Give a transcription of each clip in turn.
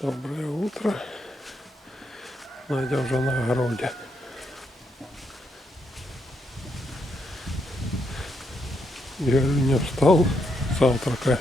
Доброе утро. Надя уже на огороде. Я не встал завтрака.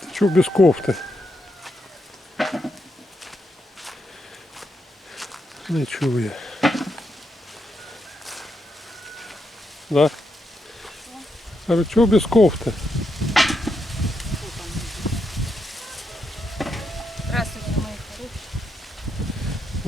Ты что без кофты? Не чую я. Да? Говорю, что без кофты?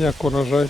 Як урожай?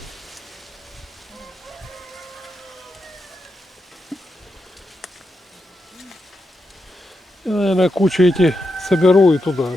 Я, наверное, кучу эти соберу и туда.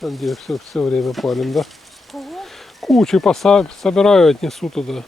Там, где все, все время палим, да? Кого? Кучи поса- собираю, отнесу туда.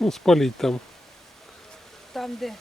Ну, спалить там. Там, де?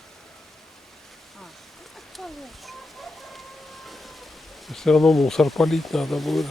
Все равно мусор полить надо будет.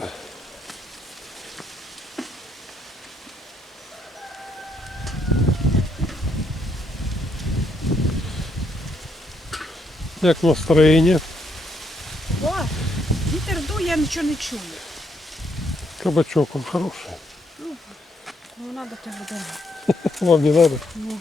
Як настроєння? О, вітер дує, я нічого не чую. Кабачок он хороший. Ну, треба тебе додому. Вам не надо? Ну.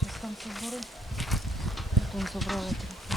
Щось там соберу. Потім забрала трохи.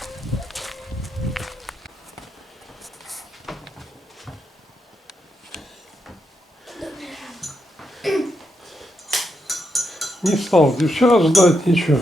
Не стал девчат ждать ничего.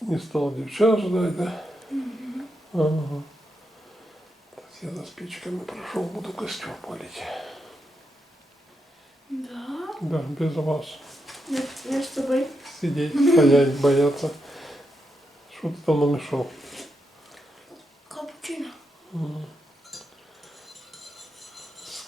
Не стал девчат ждать, да? Ага. Так, я за спичками прошел, буду костер палить. Да, Да, без вас. я, я с тобой. Сидеть, стоять, бояться. Что ты там намешал?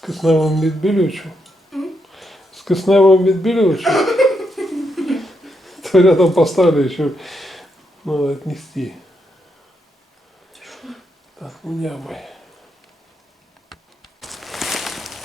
С кисневым відбілюючим? М? С кисневым відбілюючим? То рядом поставили еще надо отнести. Так, унямай.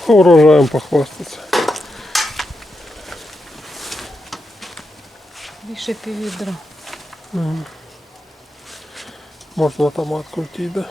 Урожаем похвастаться. Більше піввідра. Можно томат крутить, да?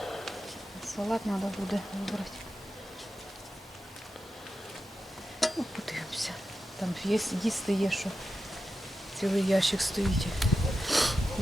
Салат треба буде вибрати. Подивимося. Там є, їсти є, що цілий ящик стоїть.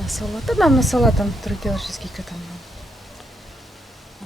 На салат. Та нам на салат там кілошки, скільки там.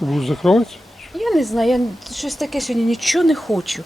Ты будешь закрывать? Я не знаю, я щось таке сьогодні нічого не хочу.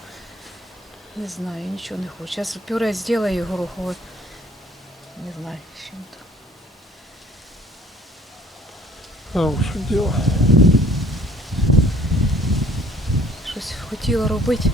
Не знаю, нічого не хочу. Зараз пюре зроблю горохове. Не знаю, з чим то. Хорошее дело. Щось хотіла робити.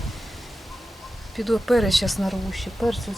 Піду перець зараз нарву ще. Перцю.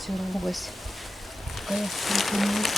А трохи не можу.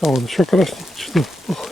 А вон еще красненький. Что? Ох,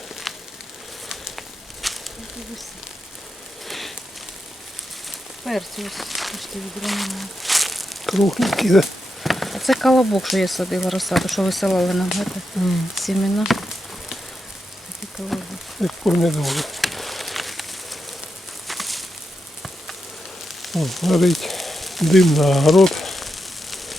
Перцю ось почти відрівняно. кругленький, да? А це колобок, що я садила розсаду, що висилали нам гати сімена. Такий колобок. Як помидоры. О, горить дым на огород.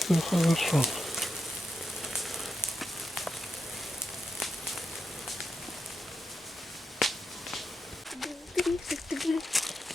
Все хорошо.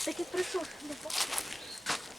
Так я прийшов.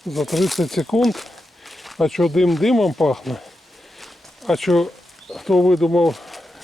За 30 секунд. А что дым дымом пахнет? А что, кто выдумал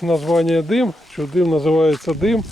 название дым? Что дым называется дым?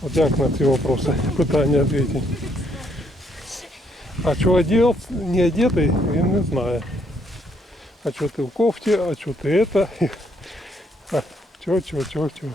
Вот як на ці вопросы питання ответить. А что одел, не одетый, він не знає. А что ты в кофте, а что ты это? А, чо, чо, чо, чо.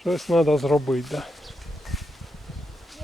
Щось треба зробити, да?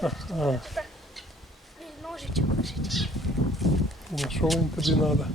А, а, Ножичок лежить. на що він тобі треба?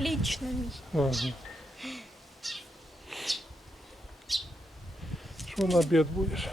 Лично мій. Ага. Что на обед будешь?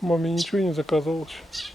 Маме ничего не заказывал еще?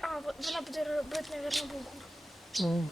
А, во- вона буде робити, мабуть, булгур. М,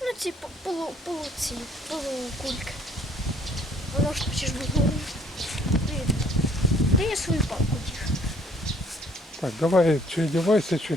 Ну, ці по- полу, полу, ці, полукульки. Воно ж хочеш булгур. Ти, ти Де я свою палку дів? Так, давай, чи одевайся, чи... Ти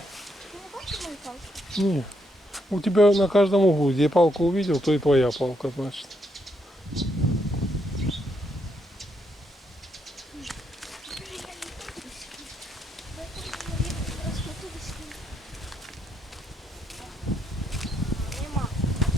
не бачив мою палку? Не. У тебя на каждом углу, где палку увидел, то и твоя палка, значит.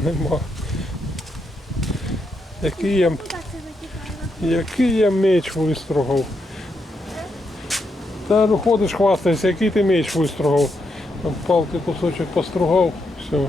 Нема. Який я, який я меч вистрогав. Та ну ходиш хвастаєшся, який ти меч вистрогав. Там палки кусочок постругав, все,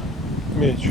меч.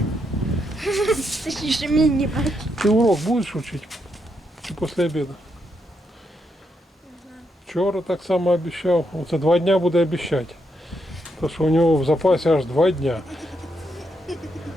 Ты урок будешь учить? Чи после обеда? Вчора так само обіцяв. Оце два дня буде обіцяти. То що у нього в запасі аж два дня.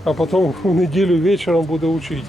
А потім в неділю вечором буде учити.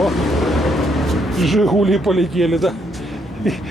О, Жигули полетели, да?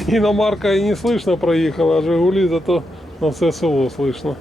Иномарка и не слышно проехала, а Жигули зато на все слышно.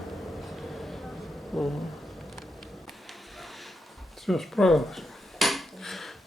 Все, справилась.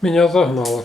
Меня загнала.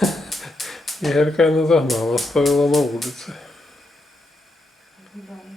Игорька не загнала, оставила на улице. Що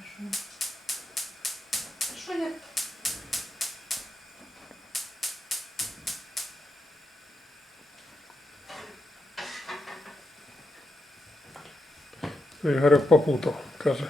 Игорь попутал. Каже,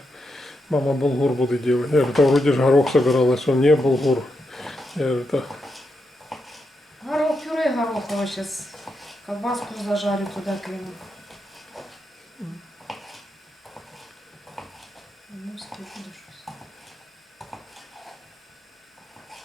мама булгур будет делать. Я говорю, да вроде же горох собиралась, он не булгур. Я говорю, да. Горох, пюре горохове зараз. Колбаску зажарю туди кину. Ну.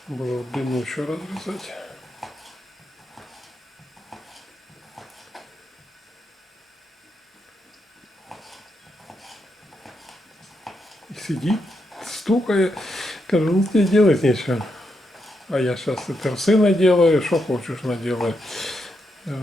Было длину еще разрезать. Сидит, стукает. Кажу, ну тебе делать нечего. А я сейчас и терсы наделаю, что хочешь наделаю. Э,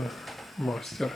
Мастер.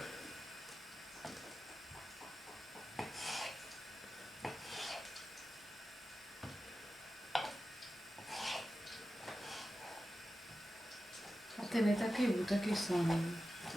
А ти не такий, був такий самий.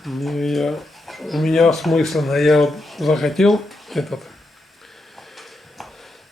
Не, я, у меня осмысленно. Я вот захотел этот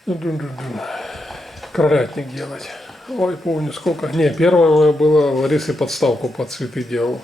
дун-дун-дун, кролятник делать. Ой, помню сколько. Не, первое было Ларисе подставку под цветы делал.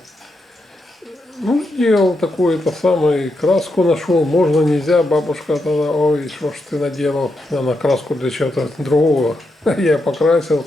Ну, сделал такой это самое, краску нашел, можно, нельзя, бабушка тогда, ой, что ж ты наделал, она краску для чего-то другого, я покрасил,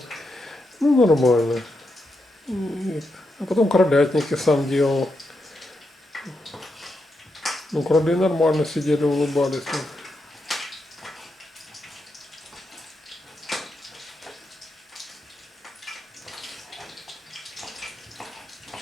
ну, нормально. А потом кролятники сам делал. Ну, кроли нормально сидели, улыбались.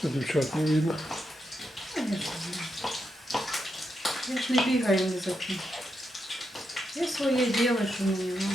девчат не видно. Я ж не бігаю ні за ким. Я своє ділаю, що мені надо.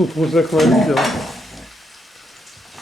Тут видел?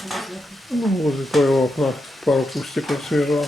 возле. Ну, возле твоего окна пару кустиков свежего.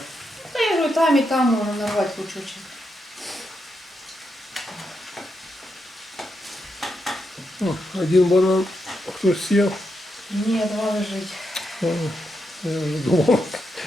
Та я говорю, там і там можна нарвати кучочок. О, один банан кто съел. Ні, два лежить. А, Я уже думал,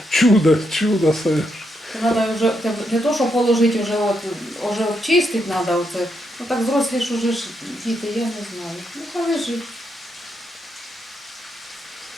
чудо, чудо совершил. Надо вже те- не то, що положити, вже от вже обчистити треба оце. Ну так взрослі ж уже ж діти, я не знаю. Ну хай лежить.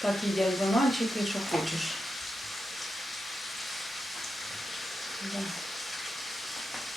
Так їдять бананчики, що хочеш. Да.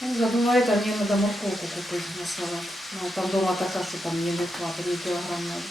Ну, забувай, там мені треба морковку купити на салат. Ну, там вдома така, що там її не хватить, ні кілограм надо.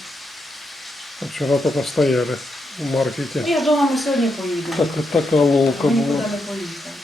А Вчера только стояли в Ну, маркете. я думаю, ми сьогодні поїдемо. Так, такая ловка Ми нікуди была. не поїдемо.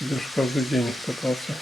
Идешь каждый день кататься.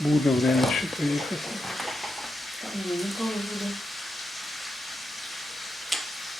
Буде время ще поїхати. Та Ні, ніколи буде.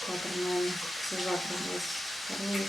Завтра, наверное, все завтра у нас второе.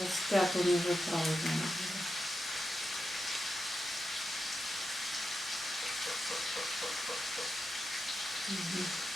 Растят вони вже правильно. Мгм. Вот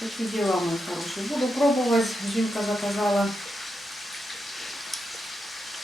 Такі діла, мої хороші. Буду пробувати. Жінка заказала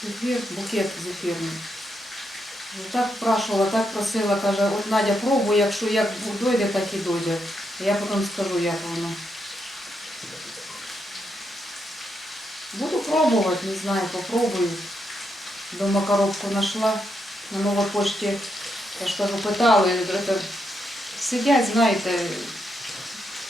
зефір, букет зефірний. Ну, Так спрашивала, так просила, каже, от Надя пробуй, якщо як дойде, так і дойде. Я потім скажу, як воно. Буду пробувати, не знаю, попробую. Дома коробку знайшла на новій почті. Я ж кажу, питали, это, сидять, знаєте,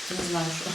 не знаю що.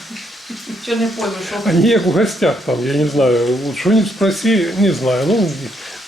Нічого не пойму, що. Они как в гостях там, я не знаю, вот что-нибудь спроси, не знаю, ну,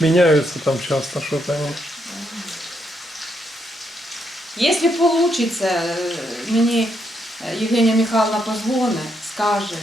меняются там часто что-то они. Якщо вийде, мені е, Євгенія Михайловна позвонить, скаже.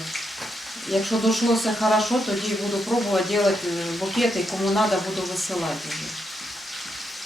Якщо дійшло все хорошо, тоді буду пробувати робити букети, і кому треба, буду висилати вже.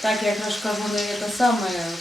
Так, як я ж кажу, не те саме,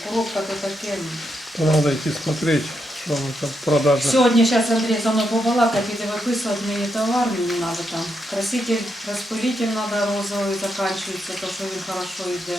коробка то таке. ну. То надо идти смотреть, что они там в продаже. Сьогодні зараз Андрій за мною побалакав, піде виписувати мені товар, мені треба там. Краситель, розпилитель треба розовий, закінчується, то що він хорошо йде.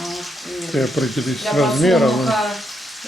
А, от, і- Ты определись с для размером. подсолнуха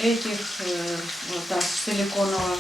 этих, э, вот так, силиконовая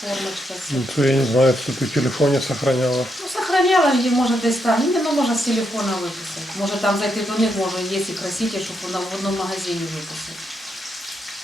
формочка. Ну, то я не знаю, что ты в телефоне сохраняла. Ну, сохраняла її, може, десь там. Ні, ну, може, з телефона виписати. Може, там зайти до них, може, є і краситель, щоб вона в одному магазині виписати.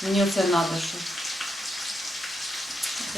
Мені оце треба, що.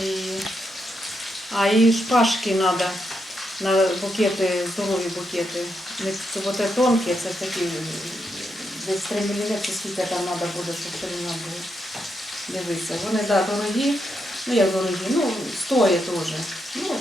І... А і шпажки треба на букети, здорові букети. Це це тонкі, це такі десь 3 мм, скільки там треба буде, щоб ширина була. Дивися, вони да, дорогі, ну як дорогі, ну стоять теж. Ну,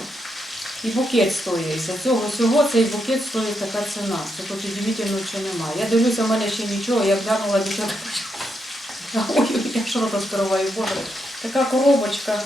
і букет стоїть. За цього всього цей букет стоїть така ціна. Це тут удивительно чи немає. Я дивлюся, в мене ще нічого, я глянула дівчата. Ой, я ж рота скриваю, боже. Така коробочка.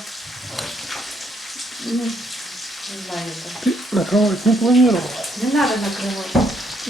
Ну, не знаю як. Ты накрывать не планировала. Не надо накривати.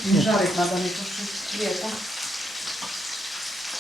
Не жарить надо не то, що света.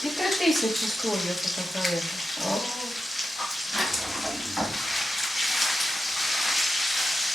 І три тисячі стоїть це така. ета.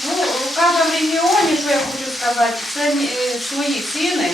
Ну, в кожному регіоні, що я хочу сказати, це е, свої ціни,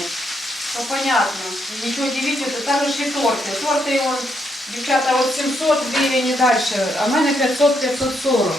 то понятно. Нічого дивіться, так же ще й торти. Торти, вон, дівчата, от 700 гривень і далі, а в мене 500-540.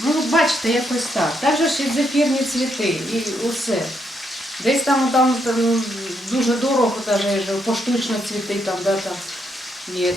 Ну, бачите, якось так. Так же ж і зефірні цвіти, і усе. Десь там, там, там дуже дорого, навіть поштучно цвіти там, да, там є.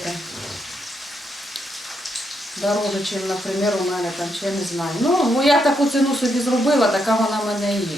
Дороже, ніж, наприклад, у мене там, чи я не знаю. Ну, ну, я таку ціну собі зробила, така вона в мене і є.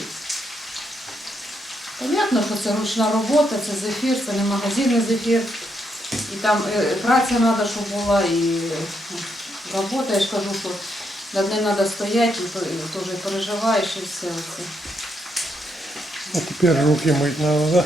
Понятно, що це ручна робота, це зефір, це не магазинний зефір. І там е, праця треба, щоб була, і е, робота, я ж кажу, що над ним треба стояти, і пе- і теж переживаєш і все це. А теперь руки мыть надо, да?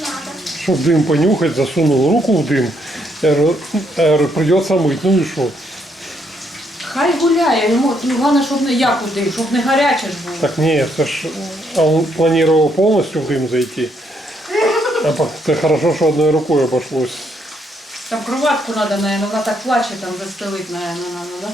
Надо. Чтоб дым понюхать, засунул руку в дым. Я говорю, я говорю, придется мыть. Ну и что? Хай гуляє, йому ну, головне, щоб не я куди, щоб не гаряче ж було. Так нет, это ж, а он планировал полностью в дым зайти. Это хорошо, что одной рукой обошлось. Там кроватку треба, наверное, вона так плаче, там застелить, наверное, надо, да?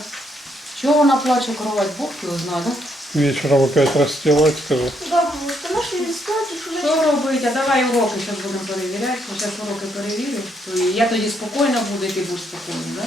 Чого вона плаче кровать? Бог його знає, да? Вечером опять расстилать, скажи. Бабу, тому що він складить, що Що робити? А давай уроки зараз будемо перевіряти. Зараз уроки перевірю. То і я тоді спокійно буду, і ти будеш спокійно, да?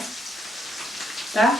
Так?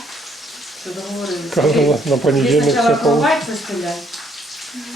Все, договорилися. Казала, на Ти понедельник все спочатку получится. кровать застеляй.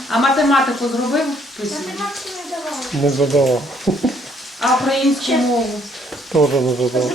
А математику зробив? Письмо? математику не задавал. А українську мову? Тоже не давала.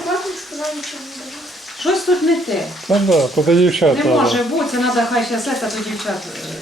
Щось тут не те. Ну да, тогда девчат Не може бути, треба хай зараз це, то дівчат е,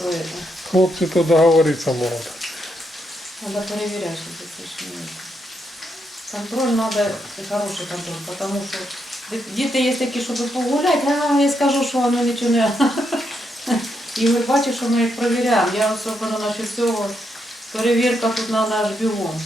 про це. Хлопцы то договориться могут. Треба перевіряти, що це ж не. Контроль треба, хороший контроль, тому що діти є такі, щоб погуляти, а я скажу, що воно нічого не. І ви бачите, що ми їх перевіряємо. Я особливо на цього перевірка тут треба аж бігом.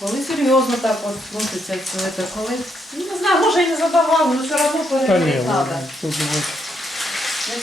Коли серйозно так от носиться все це, коли, ну не знаю, може і не задавали, але все одно Да перевірити не, ну, треба. тут вот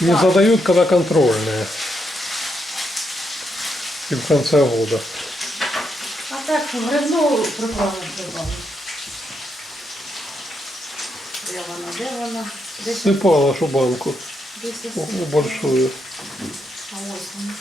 Не не знаю. задают, когда контрольные. И в конце года. А так, грибну приправу прибавили. Де вона, де вона? Десь, Сыпала нашу банку. десь ось. О, большую. А ось воно.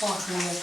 Пахне?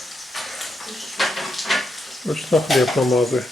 Значит, на хлеб намазай.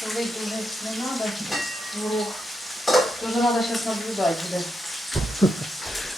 Солить уже не надо, творог. Тоже надо сейчас наблюдать буде.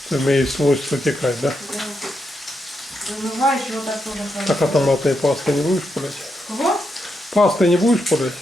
Это имеет свойство текать, да? Вимиваєш його так тоже Так а томатной пастой не будешь пулять? Кого? Пастой не будешь пулять?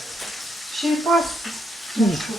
Ще й пасту. Ну що?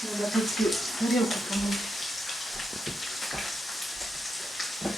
Треба тут тарілку помити.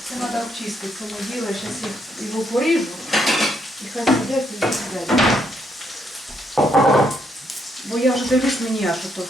Це треба обчистити, це ми діло. Зараз я його поріжу. І хай сидять і сидять. Бо я вже дивлюсь мені аж ото.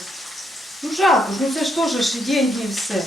Ну жалко ж, ну це ж теж ж і деньги і все.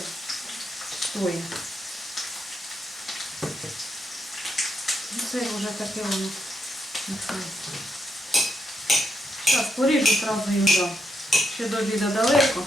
Стоїть. Ну це вже таке воно. Нехай. Зараз поріжу, сразу їм дам. Ще до обіду далеко.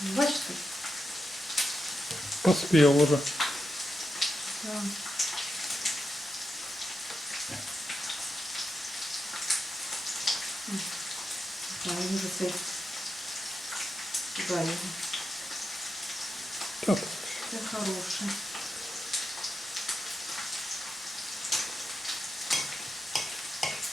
Бачите? Поспел уже. Так. М. Так, він вже цей. Туди його. Так. Це хороше.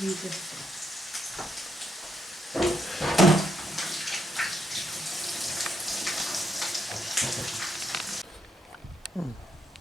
Вийде.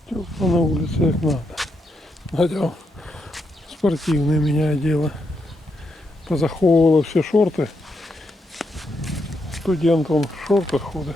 Тепло на улице как надо. Надел спортивные меня одела. Позаховывала все шорты. Студент он в шортах ходит.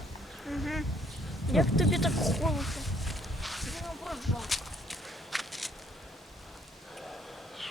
Як тобі так холодно?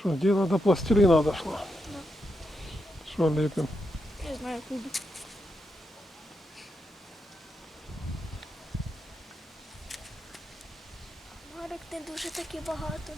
Что, дело до пластилина дошло. Что лепим? Не знаю, куди. Марик не дуже таки багато.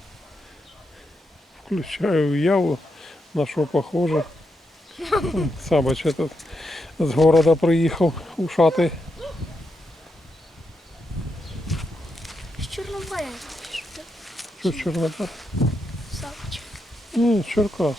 Включаю яву, на що похоже. Сабач этот з города приїхав ушатий. З Чорнобая. Що Чорнота? Савич. Ні, Черкас.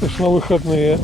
Це ж на вихідні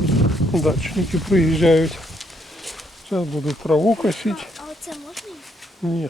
дачники приїжджають. Зараз будуть траву косити. А оце можна? їм? Ні.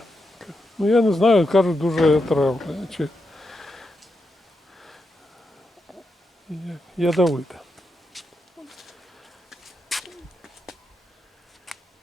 Ну я не знаю, кажуть дуже травля. Чи... Я- Ядовита.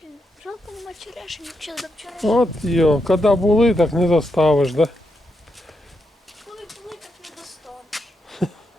Блін, Жалко нема черешень, чи за черешень. От йо, коли були, так не заставиш, да?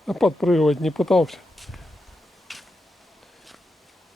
А подпрыгивать не пытался.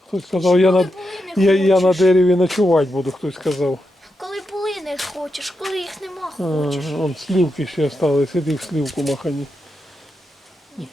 Хтось сказав, я на, я, я на дереві ночувати буду, хтось сказав. Коли були, не хочеш, коли їх нема, А, хочеш. он сливки ще остались, іди в сливку махані.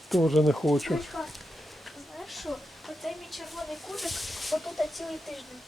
Теж не хочу. Знаєш що, оцей мій червоний кубик отут цілий тиждень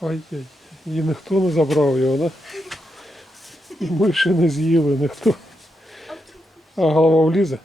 провів. Ай-яй. І ніхто не забрав його, да? І миші не з'їли ніхто. А голова влізе?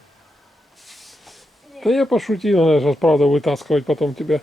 Та я пошутил, надо сейчас, правда, вытаскивать потом тебя.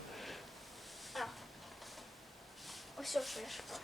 Ось що я шукаю.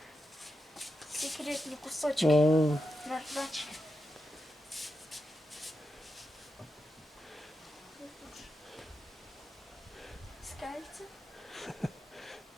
Секретні кусочки. А,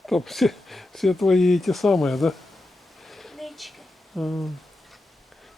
там все, все твои эти самые, да? А,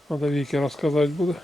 Надо Вике рассказать буду.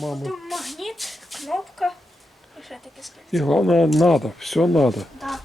Мама. Тут магніт, кнопка. І ще таке скальце. И главное, надо, все надо. Да,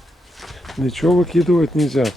Ничего выкидывать нельзя. нельзя.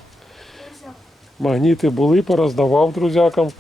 Магниты були, пороздавав друзьякам.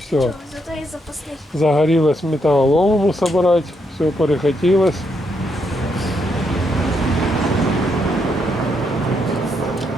Все. Що, Зато і запасний. Загорелось металлолому собирать. Все перехотілось.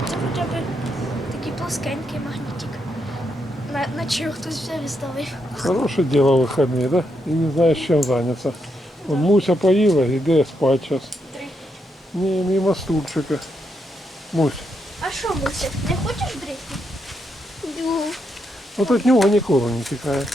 Це хоча б такий плоскенький магнітик. На, на чого хтось взяв і ставив. Хорошее дело выходные, да? И не знаешь, чем заняться. Вон Муся поїла, іде спать сейчас. Три. Не, мимо стульчика. Мусь, А що, Муся, не хочеш брити? Ю. От від нього ніколи не тікає.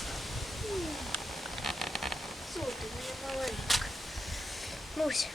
Золотий, моя маленька. Мусь.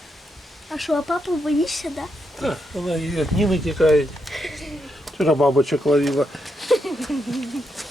А що, а папу боїшся, да? Так, вона і від Ніни тікає. Вчора бабочек ловила.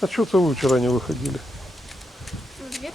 А чого це ви вчора не виходили? На двір?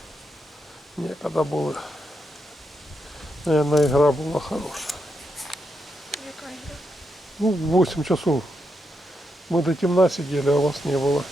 Ні, коли були. Наверное, игра була хороша. Яка ігра? Ну, в 8 часов. Мы до темна сидели, а вас не было.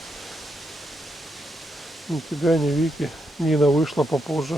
Ни тебя, ни Вики. Нина вышла попозже.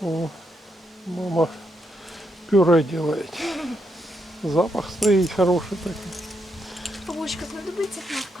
О, мама пюре делает. Запах стоит хороший такой. Бабушка, знадобиться кнопка.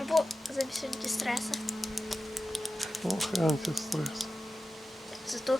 Або замість антистреса. Ох, и антистресс. Зато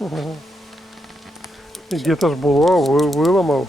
Ага. И где-то ж була, вы, виламав.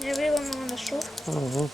я виламала знайшов. Ага.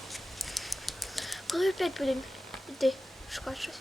Коли опять будемо йти шукати щось?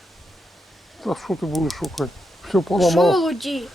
Та що ти будеш шукати? Все поламав. Жолуді.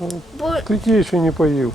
Ну. Бо Ти ті ще не поїв.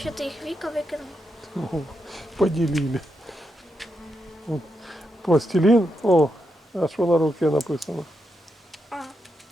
Що ти їх віка викинула. Ну, Поделили. Вот. Пластилин. О, а що на руке написано? А,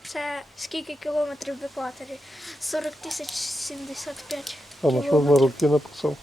це скільки кілометрів в екваторі? 40 тисяч 75 А на що на кілометрів. руке написав?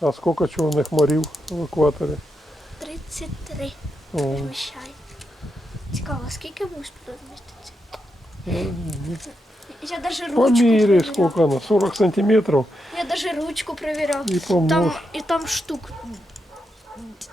А сколько чорних морів в екваторі? 33 О, вміщає. Цікаво, скільки муж туди вміститься? Я даже ручку Поміряй, перевіряв. сколько оно, 40 сантиметров Я даже ручку перевіряв. і помнож. Там, і там штук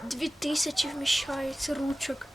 2000 вміщається ручок.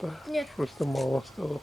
Так, Ні, щось ти мало сказав.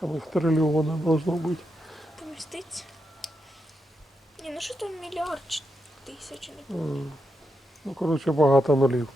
Там їх трильйони должно бути. поміститься. Ні, ну що там мільярд чи тисяч? не пам'ятаю. М. Ну, коротше, багато нулів.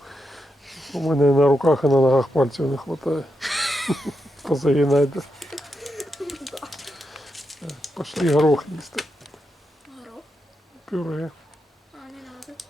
У мене і на руках і на ногах пальців не вистачає. Позагинати. Так, Пошли горох їсти. Горох? Пюре. А, не надо.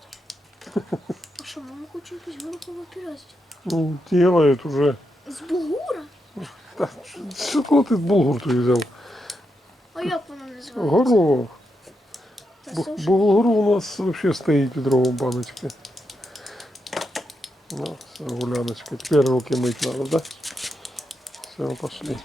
А що, мама хоче якийсь гороховий пюре? Ну, делают уже. З булгура? Та, Що коли ти булгур той взяв? А як воно називається? Горох. Та Бу- суші. Булгур у нас вообще стоит в ведровой баночке. Ну, все, гуляночка. Теперь руки мыть надо, да? Все, пошли.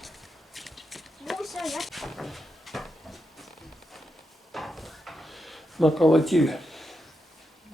Наколотили.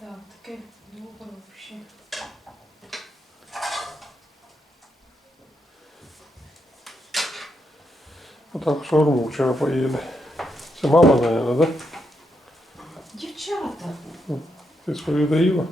Так, таке добре взагалі. Вот так шаурму вчера поели. Це мама, наверное, да? Дівчата, Ти свою доїла?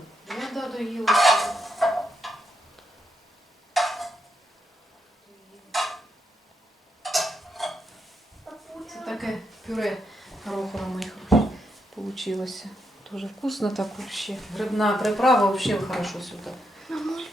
получилося. Дуже вкусно так вообще. Грибна приправа вообще хорошо сюди.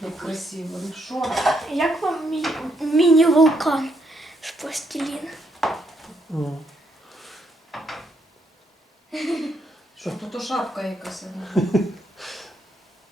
Як красиво. Ну що? Як вам мі... міні-вулкан з пластиліна? Ну, Що тут то шапка якась.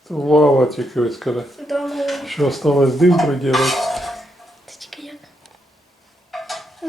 Це лава тільки ось скажи. Довго. Що осталось дим приделать. Це тільки як?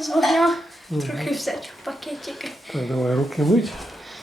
З вогня трохи взяти в пакетики. Так, давай руки мыть.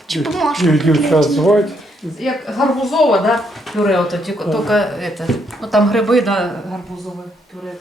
Чи Дів- бумажку дів- Дівчат приклеїти? звать. Як гарбузова, да? Пюре, ото тільки, Ага. тільки это, ну там гриби, да, гарбузове пюре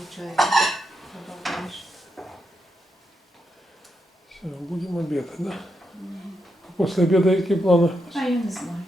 виходить. Все, будем обедать, да? После обеда які плани? А я не знаю.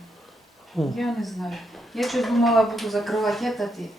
Хм. Я не знаю. Я щось думала, буду закривати этот, і-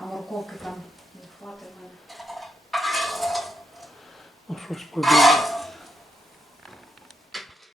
а морковки там не хватить мене. Ну, щось подумаю.